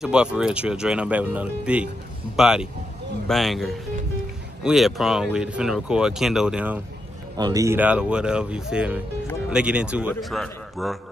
Your boy for real Trill Dre, and I'm back with another big body banger. We had prom with it, finna record Kendo down on lead out or whatever, you feel me? Let's get into it. track, bruh.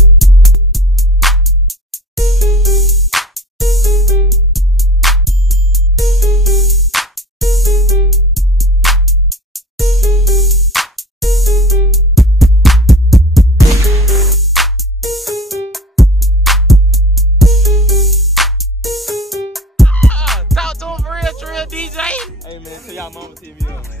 DJ! Hey man, tell y'all mama see me up, man.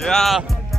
Yeah.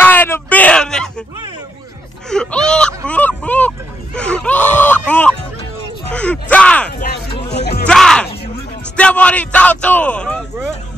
Real, Trill tie in the building! Time! Time! Step on it, talk to him!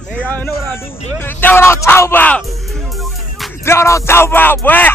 Man, y'all know what I do, bro. That's what I'm talking about! That's what I'm talking about, boy!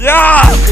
Yeah!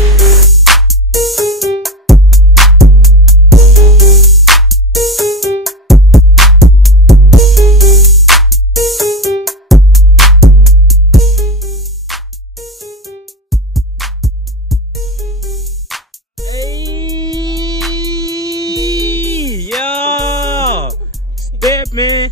Step man.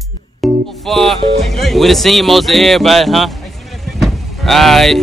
far. We done seen most of everybody, huh? Alright.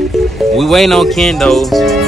We waiting on Kendo.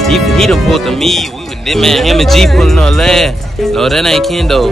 He, he done pulled the me. We that man, him and G pulling up last. No, that ain't Kendo.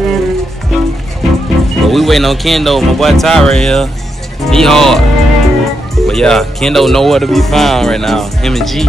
But we waiting on Kendo. My boy Tyra here. He hard. But yeah, Kendo nowhere to be found right now. Him and G.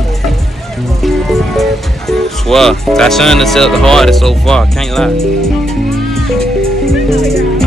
Swear, Tyshawn set the hardest so far. Can't lie.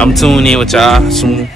I'm tuning in with y'all soon.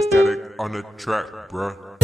Static on the track, bruh.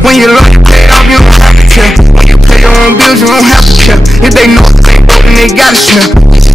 When you look pay off, you don't have to you pay your own bills, you don't have to care. If they know it ain't broken, they gotta share.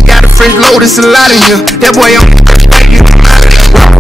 Got a fresh load, it's a lot in here. That boy on like you.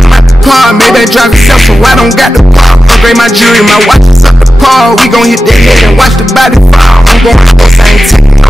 I'm par, made that drive itself, so I don't got the bar. Upgrade my jewelry, my watch is up the par. We gon' hit the head and watch the body fall. I'm gon' go same taking no.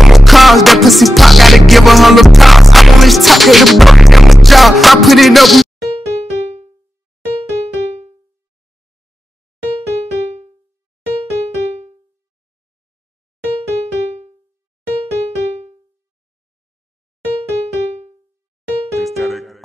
That pussy pop, gotta give her little props. I'm on this top of the book, my job. I put it up.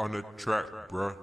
On the track, bruh.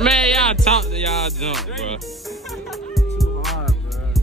Man, y'all talk to y'all jump, bro.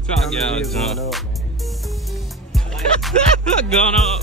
Talk y'all jump. Gonna wanna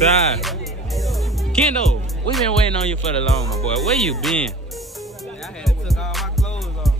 Hey, die. Kendall, we been waiting on you for the long, my boy. Where you been? I had to took all my clothes off.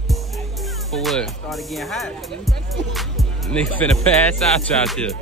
For what? Started getting hot. Nigga finna pass out out here.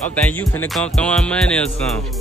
I think you finna come throwing money or something.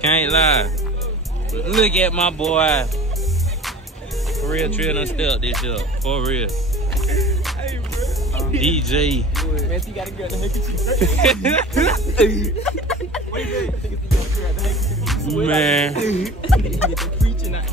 Can't lie. Look at my boy. For real, Trill done stepped this year. For real. DJ. Man, you gotta get the handkerchief. Man. Preaching out.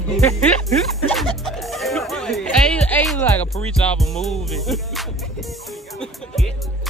Ain't, ain't like a preach off a movie.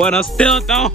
Boy, I'm still on.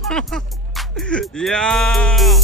yeah.